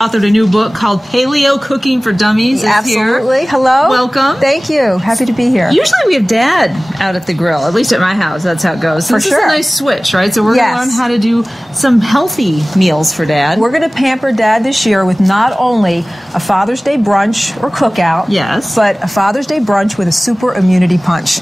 authored a new book called Paleo Cooking for Dummies. Absolutely. Here. Hello. Welcome. Thank you. Happy to be here. Usually we have dad out at the grill, at least at my house. That's how it goes. So For this sure. is a nice switch, right? So we're Yes. going to learn how to do some healthy meals for dad. We're going to pamper Dad this year with not only a Father's Day brunch or cookout, Yes. but a Father's Day brunch with a super immunity punch.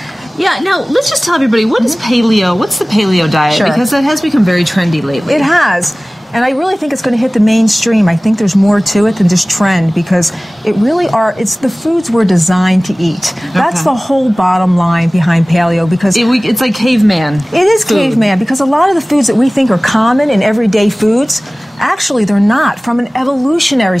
yeah, now let's just tell everybody what is paleo? What's the paleo diet? Sure. Because that has become very trendy lately. It has. And I really think it's going to hit the mainstream. I think there's more to it than just trend because it really are, it's the foods we're designed to eat. That's the whole bottom line behind paleo because It- we- it's like caveman. It is food. caveman because a lot of the foods that we think are common in everyday foods, actually they're not from an evolutionary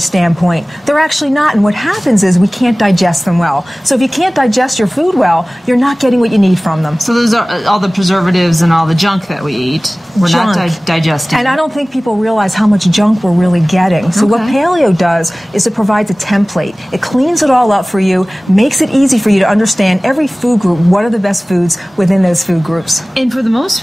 standpoint. They're actually not. And what happens is we can't digest them well. So if you can't digest your food well, you're not getting what you need from them. So those are uh, all the preservatives and all the junk that we eat. We're not di- digesting. And I don't think people realize how much junk we're really getting. So what paleo does is it provides a template. It cleans it all up for you, makes it easy for you to understand every food group, what are the best foods within those food groups. And for the most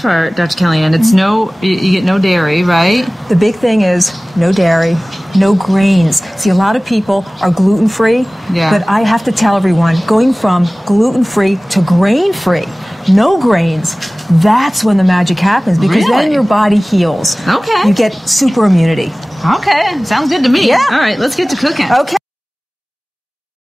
part, Dr. Kellyann, it's no you, you get no dairy, right? The big thing is no dairy, no grains. See, a lot of people are gluten free, Yeah. but I have to tell everyone going from gluten free to grain free, no grains, that's when the magic happens because then your body heals. Okay. You get super immunity. Okay, sounds good to me. Yeah. All right, let's get to cooking. Okay.